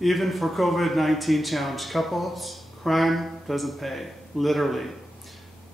Even for COVID-19 challenged couples, crime doesn't pay, literally.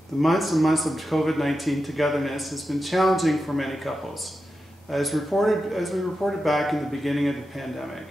The months and months of COVID-19 togetherness has been challenging for many couples. As, reported, as we reported back in the beginning of the pandemic,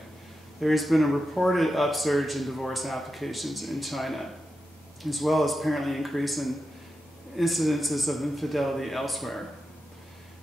there has been a reported upsurge in divorce applications in China, as well as apparently increase in incidences of infidelity elsewhere.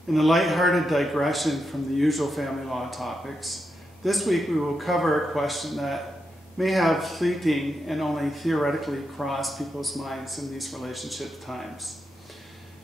In a lighthearted digression from the usual family law topics, this week we will cover a question that may have fleeting and only theoretically crossed people's minds in these relationship times.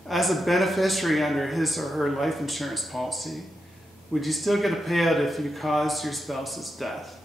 As a beneficiary under his or her life insurance policy, would you still get a payout if you caused your spouse's death?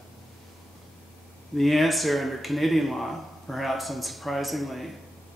The answer under Canadian law, perhaps unsurprisingly,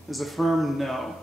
is a firm no.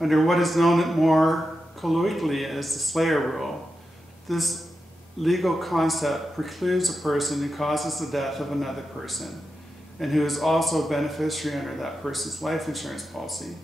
Under what is known more colloquially as the Slayer Rule, this legal concept precludes a person who causes the death of another person and who is also a beneficiary under that person's life insurance policy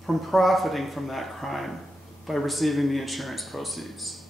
from profiting from that crime by receiving the insurance proceeds.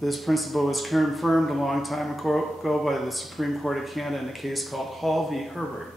This principle was confirmed a long time ago by the Supreme Court of Canada in a case called Hall v. Herbert,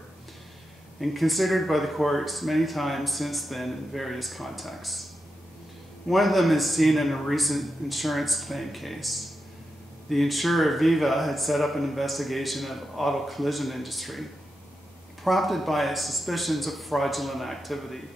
and considered by the courts many times since then in various contexts. One of them is seen in a recent insurance claim case. The insurer Aviva had set up an investigation of auto collision industry, prompted by suspicions of fraudulent activity.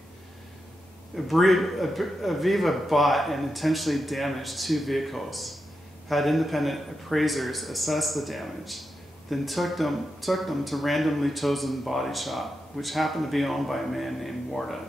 Aviva bought and intentionally damaged two vehicles, had independent appraisers assess the damage, then took them, took them to randomly chosen body shop, which happened to be owned by a man named Warda.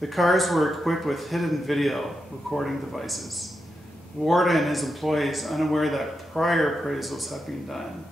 The cars were equipped with hidden video recording devices. Warda and his employees, unaware that prior appraisals had been done.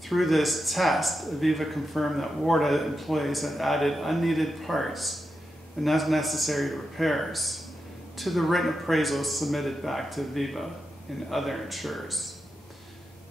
Through this test, Aviva confirmed that Warda employees had added unneeded parts and necessary repairs to the written appraisals submitted back to Aviva and other insurers.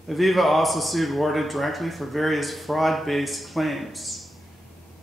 Aviva also sued Warda directly for various fraud-based claims,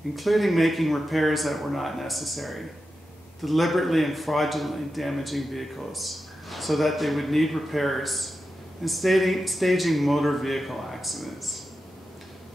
including making repairs that were not necessary, deliberately and fraudulently damaging vehicles so that they would need repairs, and staging motor vehicle accidents.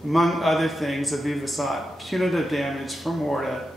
Among other things, Aviva sought punitive damage from Warda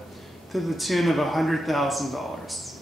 to the tune of $100,000,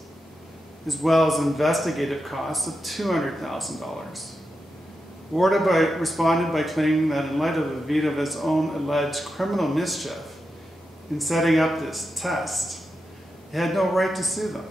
as well as investigative costs of $200,000. Warda by, responded by claiming that in light of Aviva's own alleged criminal mischief in setting up this test, he had no right to sue them.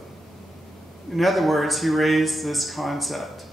In other words, he raised this concept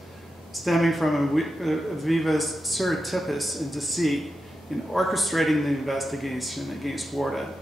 stemming from Aviva's surreptitious and deceit in orchestrating the investigation against Warda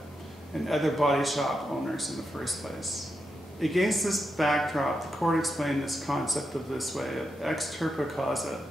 and other body shop owners in the first place. Against this backdrop, the court explained this concept of this way, of ex turpi causa.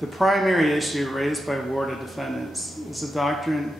The primary issue raised by Warda defendants is the doctrine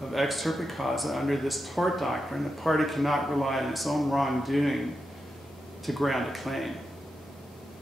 of ex turpi causa. Under this tort doctrine, the party cannot rely on its own wrongdoing to ground a claim.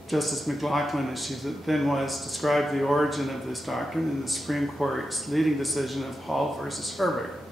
Justice McLachlin, as she then was, described the origin of this doctrine in the Supreme Court's leading decision of Hall versus Herbert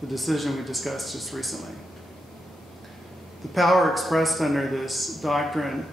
the decision we discussed just recently. The power expressed under this doctrine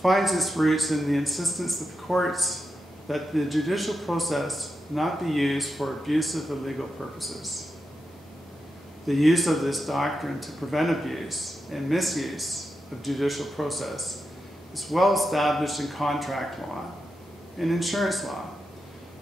finds its roots in the insistence that the courts, that the judicial process not be used for abusive illegal purposes. The use of this doctrine to prevent abuse and misuse of judicial process is well established in contract law and insurance law,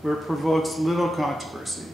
where it provokes little controversy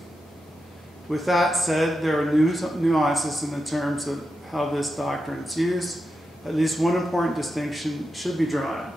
with that said, there are nuances in the terms of how this doctrine is used. At least one important distinction should be drawn.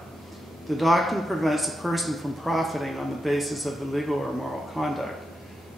The doctrine prevents a person from profiting on the basis of illegal or immoral conduct,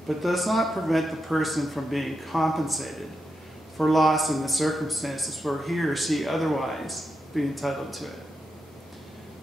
but does not prevent the person from being compensated for loss in the circumstances where he or she otherwise be entitled to it.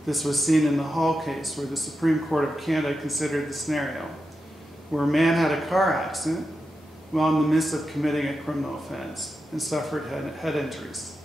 This was seen in the Hall case where the Supreme Court of Canada considered the scenario where a man had a car accident while in the midst of committing a criminal offense and suffered head, head injuries.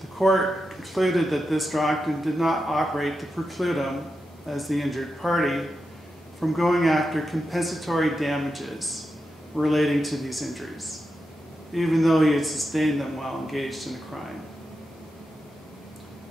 The court concluded that this doctrine did not operate to preclude him, as the injured party, from going after compensatory damages relating to these injuries, even though he had sustained them while engaged in a crime.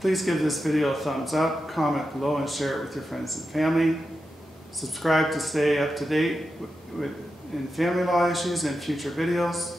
Please give this video a thumbs up, comment below, and share it with your friends and family. Subscribe to stay up to date with, in family law issues and future videos.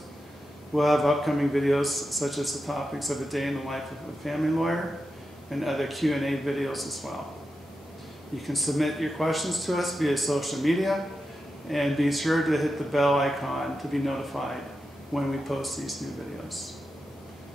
We'll have upcoming videos such as the topics of a day in the life of a family lawyer and other Q&A videos as well. You can submit your questions to us via social media and be sure to hit the bell icon to be notified when we post these new videos.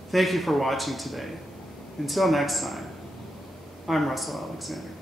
Thank you for watching today. Until next time, I'm Russell Alexander.